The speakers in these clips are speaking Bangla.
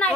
নাই।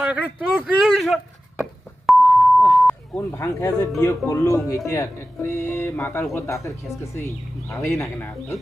কোন ভাং খেয়ে যে বিয়ে করল এটা একবারে মাথার উপর দাঁতের খেসকেছে ভালোই লাগে না ধুৎ।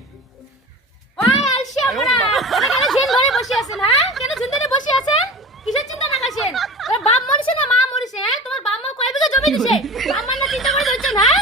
ওই আলসিয়া বড়া আপনি কেন ঝিন ধরে বসে আছেন হ্যাঁ? কেন ঝিন ধরে বসে আছেন? কিসের চিন্তা না করছেন তোর বাপ মরিছে না মা মরিছে হ্যাঁ? তোমার বাপ মা কয় বিঘা জমি দিছে? বাপ মা না চিন্তা করে ধরছেন হ্যাঁ?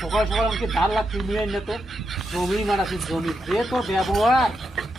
সকাল সকাল আমাকে দাঁড় লাগছে জমি মারাছে জমি। যে তোর ব্যবহার।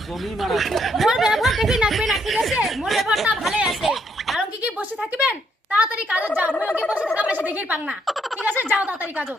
মোর ব্যবহার দেখি নাকবে না ঠিক আছে? মোর ব্যবহারটা ভালোই আছে। আর কি কি বসে থাকবেন? তাড়াতাড়ি কাজে যাও। মুই ওকে বসে থাকা মাসে দেখি পাং না। ঠিক আছে? যাও তাড়াতাড়ি কাজে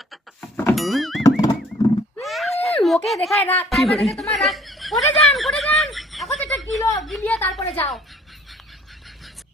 মুখে দেখায় রাখ। তারপরে দেখে তোমার রাখ। কোটে যান কোটে যান। এখন তো একটা কিলো গিলিয়ে তারপরে যাও।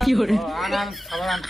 ও, আন আন খাবার আন।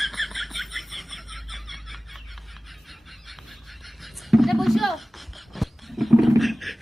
এটা বসো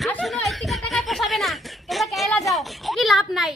আর শুনো এই টিকা টাকায় পোষাবে না তোমরা কেরালা যাও কি লাভ নাই?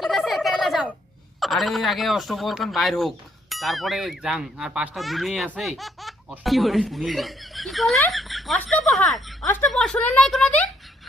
ঠিক আছে কেরালা যাও। আরে আগে অষ্টপ্রহর বাইর হোক। তারপরে যান আর পাঁচটা দিনেই আছে। অষ্টপ্রহর শুনি যান কি বলে অষ্টপ্রহর? অষ্টপ্রহর শুনেন নাই কোনোদিন?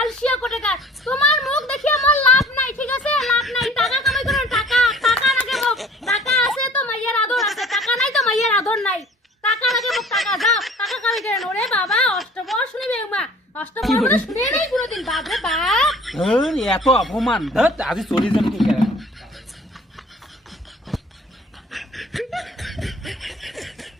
আলসিয়া কোটেকার। তোমার মুখ দেখিয়ে আমার লাভ নাই ঠিক আছে লাভ নাই টাকা কামাই করুন টাকা টাকা নাগে মুখ টাকা আছে তো মাইয়ের আদর আছে টাকা নাই তো মাইয়ের আদর নাই টাকা নাগে মুখ টাকা যাও টাকা কামাই করেন ওরে বাবা অষ্টপ্রহর শুনিবে মা অষ্টপ্রহর মানে শুনে নাই কোনোদিন বাপরে বাপ ধর এত অপমান? ধর আজি চলে যান কি করে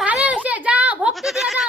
ভালো হয়েছে যাও ভক্তি দিয়ে যাও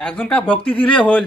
একজনকা দিলে হল।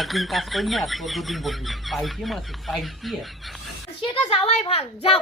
একদিন কাজ করি না? চোদ্দ দিন বসবি পাইকি মারছে পাইকি সেটা যাওয়াই ভালো যাও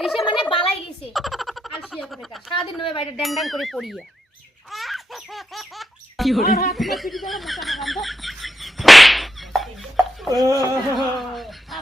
দেশে মানে বালাই গেছে শুয়ে করে কাজ সারাদিন নয় বাইরে ড্যাং ড্যাং করে পড়িয়ে। কি হলো?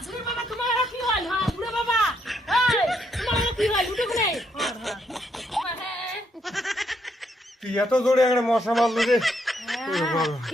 বুড়ে বাবা তোমার কি হল? হ্যাঁ বুড়ে বাবা। তোমার কি হল? উঠে কোনে তুই এত জোরে একটা মশা মারলো রে।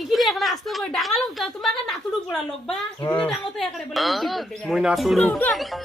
ইখিনি এখানে আসতে কই ডাঙালো তা তোমাকে নাতুড়ু পোড়া লোক বা। ইখিনি ডাঙতে এখানে বলে উল্টি করতে গেল মুই না তুলু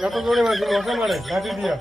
এত জোরে মারছি মশা মারে লাঠি দিয়া।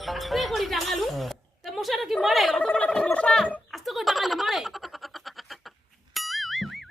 করি মশাটা কি মরে? অত বড় একটা মশা? আসতে কই ডাঙালে মরে?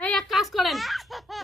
এই এক কাজ করেন।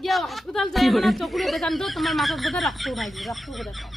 গিয়ে হাসপাতাল যাই না চকুরে দেখান তো তোমার মাথার ব্যথা রাখতে নাই রাখতে দেখা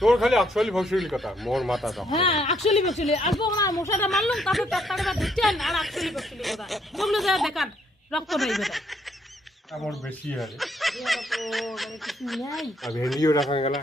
তোর খালি আকশালি ভক্সিল কথা মোর মাথা হ্যাঁ আকচুয়ালি বকচুয়ালি আসব না মশাটা মারলাম তারপর তার তাড়ে বা ধরছেন আর আকচুয়ালি বকচুয়ালি কথা। চকুলে যায় দেখান রক্ত নাই বেটা আমার বেশি আরে। নাই। আর ভেন্ডিও রাখা গেল।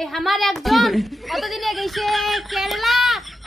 এই আমার একজন কতদিনে গেছে? কেরালা।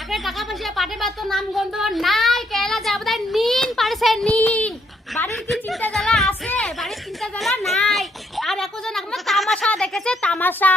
একটা টাকা পয়সা পাটে বা তো নাম গন্ধ নাই। কেরালা যাব তাই নিন পারছে নিন। বাড়ির কি চিন্তা জ্বালা আছে? বাড়ির চিন্তা জ্বালা নাই। আর একজন আমার তামাশা দেখেছে তামাশা।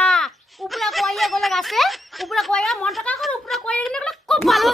উপরে কইয়া গলে গেছে উপরে কইয়া মন টাকা করে উপরে কইয়া গেলে গেলে খুব ভালো।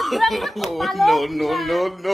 নো নো নো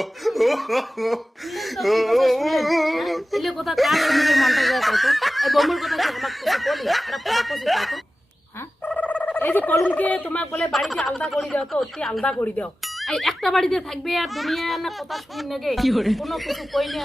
কথা কার মনটা যায় কত? এই বমুর কথা আমাকে বলি? পড়ি কত হ্যাঁ এই যে কলমকে তোমাক বলে বাড়িতে আলাদা করে দাও তো অতি আলাদা করে দাও। এই একটা বাড়িতে থাকবে আর দুনিয়া না কথা শুনি নেগে। কোনো কিছু কই না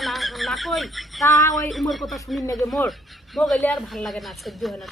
না- কই তা ওই উমর কথা শুনি নেগে মোর। মোক এলে আর ভালো লাগে না সহ্য হয় না।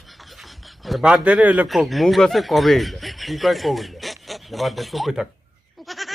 আরে বাদ দে রে এলে কক মুখ আছে কবে এলে? কি কয় কক এলে? বাদ দে চুপে থাক।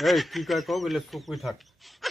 এই কি কয় কক এলে চুপে থাক।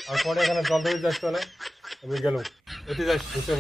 আর পরে এখানে জল ধরে যাস তো না? আমি গেলাম। এতে যাস হিসেব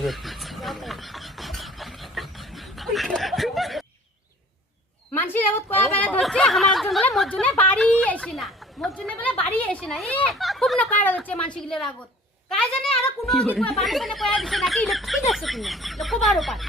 রেখি কয়া বেলা ধরছে আমার একজন বলে মোর জন্য বাড়ি এসে না। মোর জন্য বলে বাড়ি এসে না। এ খুব না কয়া ধরছে মানুষগুলোর আগত। কায় জানে আর কোনো বাড়ি জানে কয়া দিছে নাকি? লক্ষ্মী দেখছে কিনা লক্ষ বারো পার।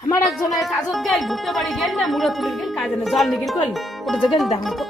আমার একজন কাজত গেল ভুট্টা বাড়ি গেল না মুড়া তুলে গেল কাজে না জল নিগিল কল ওটা জায়গায় দেখো। তো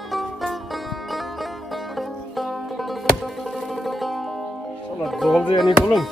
জল দিয়ে আনি বলুন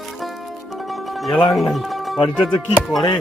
এলাং নাই। বাড়িটা তো কি করে?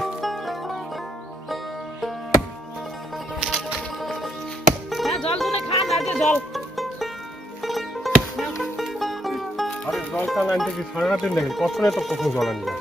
আরে জল টান আনতে কি সারা রাতের নাকি কখনো তো কখন জল আনবে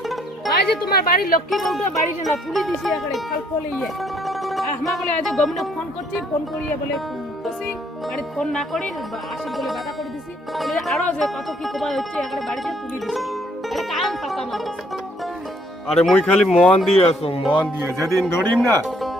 যে তোমার বাড়ি লক্ষ্মী বউটা বাড়ি যে না তুলি দিছি এখানে ফল ফল ইয়ে আমা বলে আজ গমনে ফোন করছি ফোন করিয়ে বলে খুশি বাড়ি ফোন না করি আসি বলে বাধা করে দিছি। বলে আরও যে কত কি কবার হচ্ছে এখানে বাড়িতে তুলি দিছি। আরে কান পাতা না আরে মুই খালি মন দিয়ে আসুন মন দিয়ে। যেদিন ধরিম না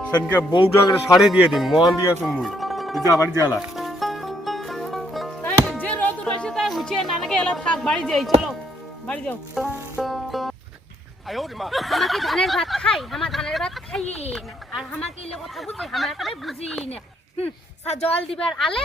সেদিনকে বউটা করে সাড়ে দিয়ে দিম মন দিয়ে আসুন মুই। তুই যা বাড়ি জ্বালা হুচিয়ে নানাকে এলা থাক বাড়ি যাই চলো বাড়ি যাও। আমাকে ধানের ভাত খাই আমার ধানের ভাত খাইয়ে না আর আমাকে এলে কথা বুঝি আমার এখানে বুঝি না। জল দিবার আলে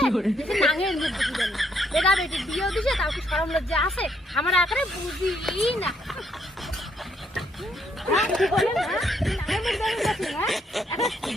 নাঙের মুখ দেখিবেন না। বেটা বেটি বিয়েও দিছে তাও কি সরম লজ্জা আছে? আমার এখানে বুঝি না। হ্যাঁ, হ্যাঁ? হ্যাঁ?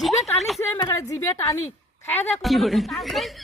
জিবে টানি সে জিবে টানি। খাই দেখ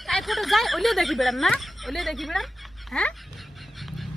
তাই ফটো যাই ওলিও দেখি বেড়ান না ওলিও দেখি বেড়ান। হ্যাঁ?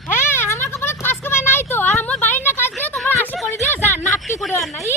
হ্যাঁ আমার কপালে কাজ কমাই নাই তো। আর আমার বাড়ির না কাজ করে তোমার আশি করে দিয়ে যা নাটকি করে আর নাই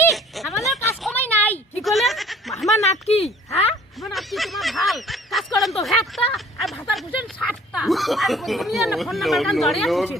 আমাদের কাজ কমাই নাই। কি করলে? আমার নাটকি? হ্যাঁ? আমার নাটকি তোমার ভালো। কাজ করেন তো একটা আর ভাতার বুঝেন ষাটটা। আর তুমি আর ফোন নাম্বার কান জড়িয়ে খুঁজে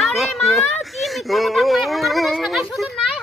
আরে মা কি মিথ্যা কথা কয়? আমার কোনো শুধু নাই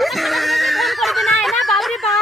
ফোন করবে না না বাবরে বাপ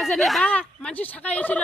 আচ্ছা নে বা মানুষ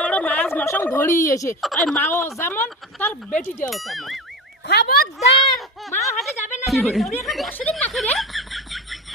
ওরা মাছ মশাং ধরিয়েছে। মাও যেমন তার বেটিটাও তেমন। খবরদার! মা হাতে যাবে না দিন না করে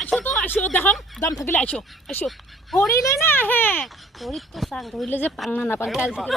আসো তো আসো দেখো দাম থাকলে আসো আসো। ধরিলে না হ্যাঁ। ধরিত তো সাং ধরিলে যে পাংনা না পাং কাল থেকে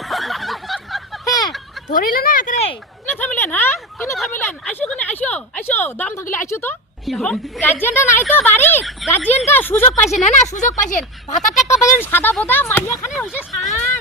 হ্যাঁ ধরিলে না করে কিনে থামিলেন হ্যাঁ কিনে থামিলেন। আসো কিনে আসো আসো দাম থাকলে আসো তো। দেখো। গার্জিয়ানটা নাই তো বাড়ি। গার্জিয়ানটা সুযোগ পাইছেন না না সুযোগ পাইছেন ভাতাটা একটা পাইছেন সাদা বোদা মাইয়া খানে হইছে শান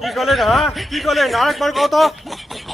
কি করলেন হ্যাঁ কি করলেন আরেকবার কও তো।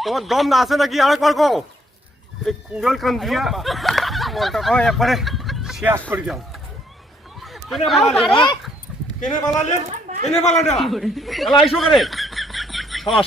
তোমার দম না আছে নাকি? আরেকবার কও। এই কুড়াল কান দিয়া মনটা কয় একবারে শেষ করে যাও কেনে হ্যাঁ কেনে বানালে? কেনে বানালে? তাহলে আইসো কেনে?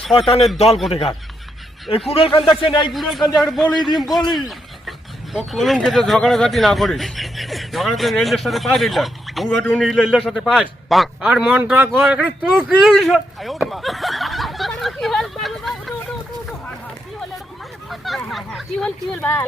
শয়তানের দল কোটে ঘাট এই কুড়াল কান দেখছেন? এই কুড়াল কান দিয়ে বলি দিম, বলি। ও কলমকে যে ঝগড়াঝাটি না করিস। ঝগড়াতে নীলের সাথে পাই দিলাম। সাথে আর মনটা কয় কি কি হল কি হল বাল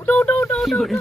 উঠো উঠো উঠো উঠো উঠো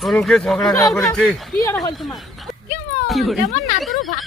কলমকে ঝগড়া না করেছি। কি আর হল? তোমার কেমন যেমন নাতুরু ভাত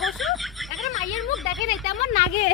কষু একটা মাইয়ের মুখ দেখে নাই তেমন নাগে।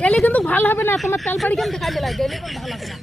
ডেলি কিন্তু ভালো হবে না তোমার তেল পাড়ি কেন দেখাই দিলা ডেলি কিন্তু ভালো হবে না।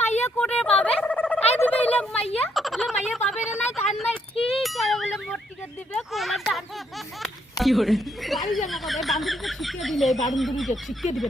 মাইয়া কোটে পাবে। আই দিবে মাইয়া মাইয়া পাবে না নাই নাই ঠিক। বাড়ি কথা বান্ধবীকে দিলে বান্ধবীকে দিবে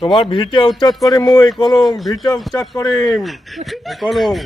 তোমার ভিটে উচ্চাত করে মই কলম ভিটে উচ্চাত করে কলম।